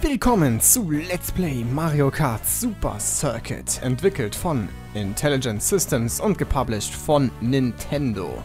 Willkommen zu Let's Play Mario Kart Super Circuit, entwickelt von Intelligent Systems und gepublished von Nintendo.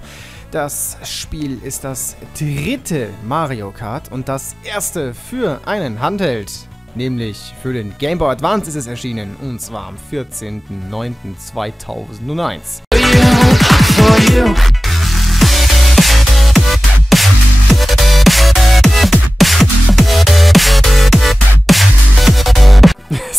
Das Spiel ist das dritte Mario Kart und das erste für einen Handheld. Nämlich für den Game Boy Advance ist es erschienen, und zwar am 14.09.2001.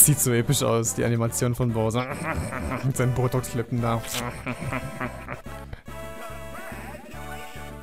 Sieht so episch aus, die Animation von Bowser. Mit seinen Botox-Lippen da.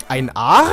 Ein Aran?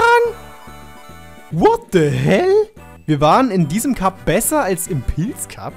What the hell? Wir waren in diesem Cup besser als im Pilz Cup?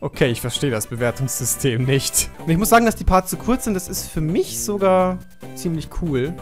Okay, ich verstehe das Bewertungssystem nicht. Ich muss sagen, dass die Parts zu kurz sind. Das ist für mich sogar ziemlich cool.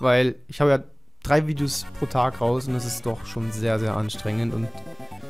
Weil ich habe ja drei Videos pro Tag raus und das ist doch schon sehr, sehr anstrengend. Und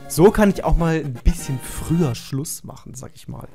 so kann ich auch mal ein bisschen früher Schluss machen, sag ich mal.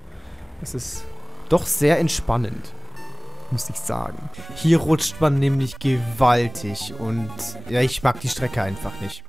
Das ist doch sehr entspannend, muss ich sagen. Hier rutscht man nämlich gewaltig und ja, ich mag die Strecke einfach nicht.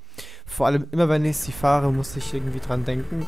Vor allem immer, wenn ich sie fahre, muss ich irgendwie dran denken.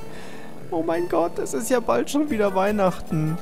Oh mein Gott, es ist ja bald schon wieder Weihnachten.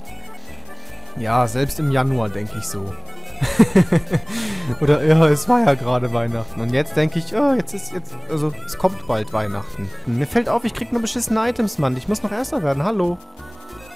Ja, selbst im Januar denke ich so. Oder ja, es war ja gerade Weihnachten. Und jetzt denke ich, oh, jetzt ist jetzt, also es kommt bald Weihnachten. Mir fällt auf, ich krieg nur beschissene Items, Mann. Ich muss noch Erster werden, hallo.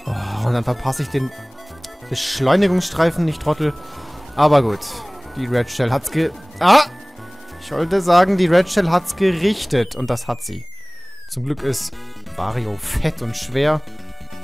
Oh, und dann verpasse ich den Beschleunigungsstreifen, nicht Trottel. Aber gut, die Red Shell hat's ge... Ah! Ich wollte sagen, die Red Shell hat's gerichtet. Und das hat sie. Zum Glück ist Wario fett und schwer.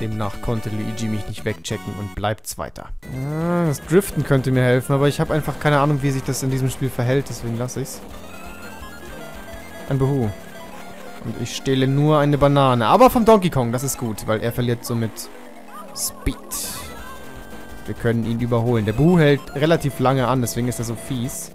Demnach konnte Luigi mich nicht wegchecken und bleibt Zweiter. Ah, das Driften könnte mir helfen, aber ich habe einfach keine Ahnung, wie sich das in diesem Spiel verhält, deswegen lasse ich's. Ein Behu. Und ich stehle nur eine Banane. Aber vom Donkey Kong, das ist gut, weil er verliert somit Speed. Wir können ihn überholen. Der Buhu hält relativ lange an, deswegen ist er so fies.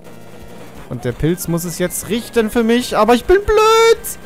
Und der Pilz muss es jetzt richten für mich, aber ich bin blöd!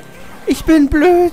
Ich bin blöd!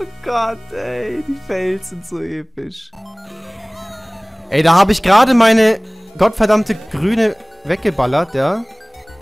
Oh Gott, ey. Die Fails sind so episch. Ey, da habe ich gerade meine gottverdammte grüne weggeballert, ja.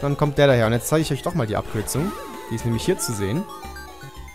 Dann kommt der daher. Und jetzt zeige ich euch doch mal die Abkürzung. Die ist nämlich hier zu sehen.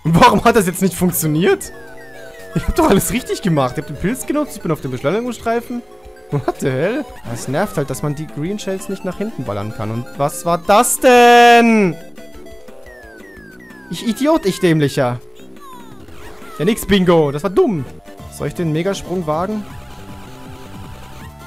Und warum hat das jetzt nicht funktioniert? Ich habe doch alles richtig gemacht. Ich habe den Pilz genutzt, ich bin auf dem Beschleunigungsstreifen. What the hell? Es nervt halt, dass man die Green Shells nicht nach hinten ballern kann. Und was war das denn? Ich Idiot, ich dämlicher. Ja, nix, Bingo. Das war dumm. Soll ich den Megasprung wagen?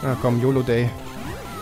Na komm, YOLO Day.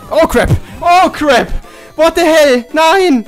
Oh, crap. Oh, crap. What the hell? Nein.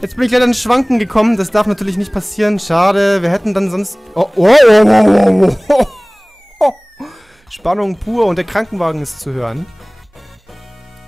Jetzt bin ich leider in Schwanken gekommen. Das darf natürlich nicht passieren. Schade. Wir hätten dann sonst... Oh, oh, oh, oh, oh, oh. oh. Spannung pur. Und der Krankenwagen ist zu hören.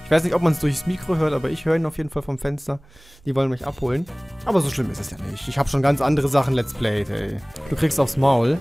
Ich weiß nicht, ob man es durchs Mikro hört, aber ich höre ihn auf jeden Fall vom Fenster. Die wollen mich abholen. Aber so schlimm ist es ja nicht. Ich habe schon ganz andere Sachen Let's Played, ey. Du kriegst aufs Maul,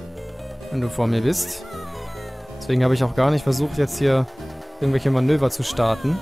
wenn du vor mir bist. Deswegen habe ich auch gar nicht versucht, jetzt hier irgendwelche Manöver zu starten.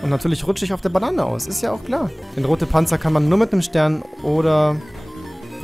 Und natürlich rutsche ich auf der Banane aus. Ist ja auch klar. Den rote Panzer kann man nur mit einem Stern oder...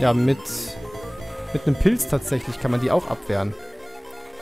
Ja, mit... Mit einem Pilz tatsächlich kann man die auch abwehren.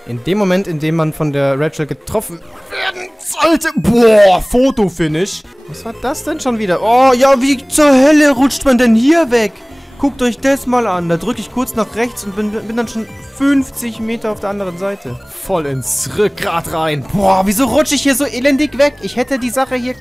In dem Moment, in dem man von der Rachel getroffen werden sollte. Boah, Fotofinish. Was war das denn schon wieder? Oh, ja, wie zur Hölle rutscht man denn hier weg? Guckt euch das mal an. Da drücke ich kurz nach rechts und bin, bin dann schon 50 Meter auf der anderen Seite. Voll ins Rückgrat rein. Boah, wieso rutsche ich hier so elendig weg? Ich hätte die Sache hier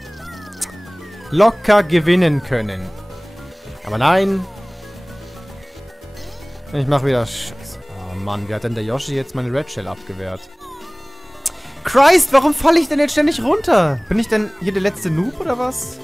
locker gewinnen können. Aber nein. Ich mache wieder... Scheiße. Oh Mann, wie hat denn der Yoshi jetzt meine Red Shell abgewehrt? Christ, warum falle ich denn jetzt ständig runter? Bin ich denn hier der letzte Noob oder was?